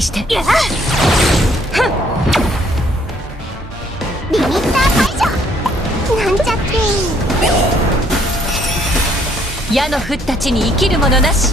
して。リミッター解除。なんちゃって矢のふったちに生きるものなし。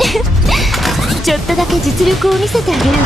ちょっとだけ実力を見せてあげるわ。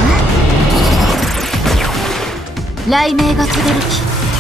雷鳴が轟き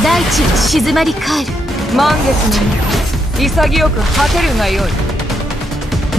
大地は静まり返る。満月に潔く果てるがよい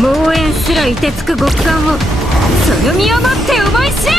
猛炎すら凍てつく極寒をその身をもって思い知れ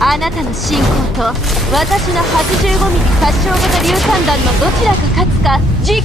あなたの信仰と私の 85mm 殺傷型硫酸弾のどちらが勝つか実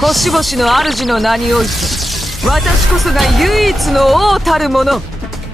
星々の主の名において私こそが唯一の王たる者。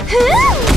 灰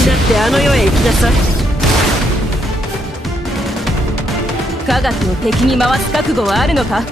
になってあの世へ行きなさい。科学を敵に回す覚悟はあるのか？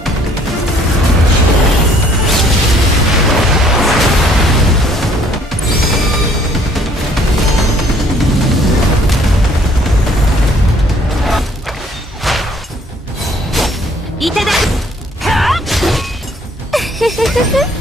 いただく。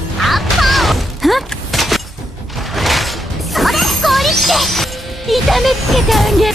痛めつけてあげる。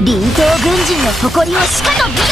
臨島軍人の誇りをしかと見ろ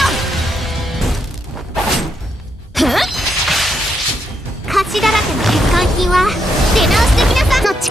価値だらけの欠陥品は出直してきなさい。のち。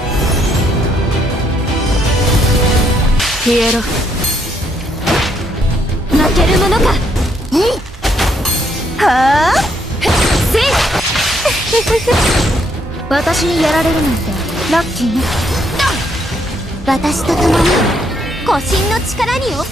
消えろ。負けるものか。はあ？せい。私にやられるなんてラッキーね私と共に古神の力によ。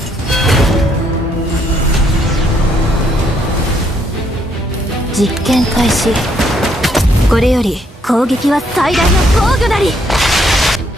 実験開始。これより攻撃は最大の防御なり。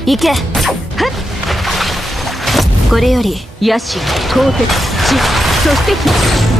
行け。これより野心鋼鉄地そして火